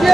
We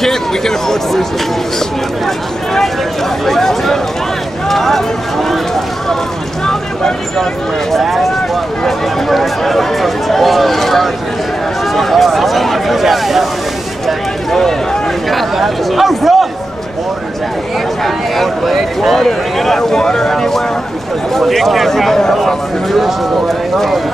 can't we can't afford to lose this.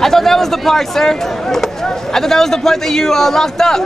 I thought that was the part, sir. I thought that was the part that you uh, locked up.